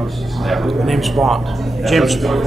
My name's Bond, James Bond.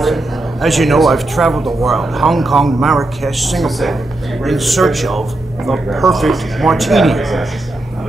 As you know, I've traveled the world, Hong Kong, Marrakesh, Singapore, in search of the perfect martini.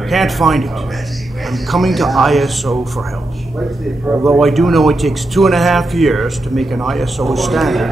Can't find it. I'm coming to ISO for help. Although I do know it takes two and a half years to make an ISO standard,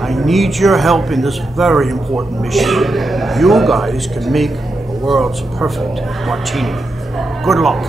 I need your help in this very important mission. You guys can make the world's perfect martini. Good luck.